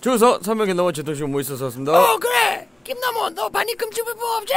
주소 서명이 넘어 제동식 뭐 있어서 왔습니다. 어 그래 김남호 너 반입금 지불법 없지?